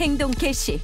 행동 개시.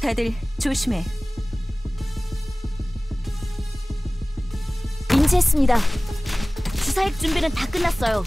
다들 조심해. 인지했습니다. 주사액 준비는 다 끝났어요.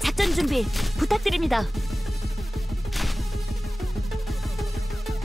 작전 준비 부탁드립니다.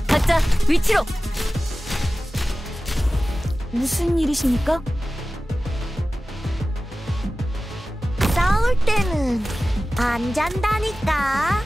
각자 위치로. 무슨 일이십니까? 싸울 때는 안 잔다니까.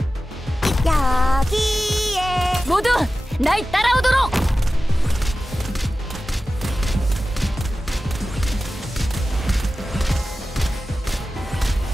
여기에 모두 날 따라오도록.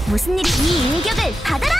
무슨 일이 이 일격을 받아라.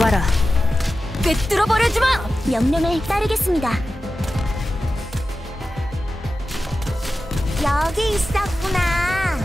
와라. 꿰뚫어 버려지 마. 명령을 따르겠습니다. 여기 있었구나.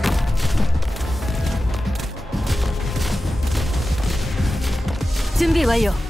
준비 완료.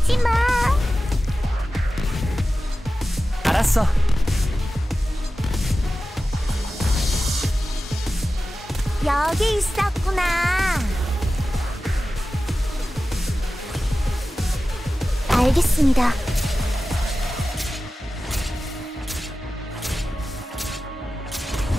싸우지 마. 알았어. 여기 있었구나. 알겠습니다.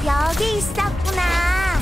여기 있었구나.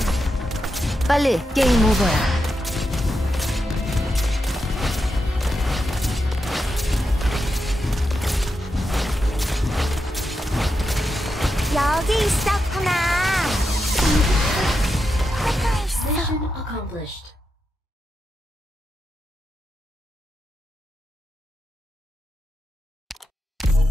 빨리 게임 오버야. 여기 있었구나. Mission accomplished.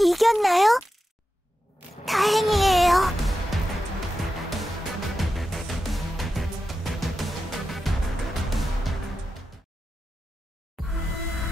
이겼나요?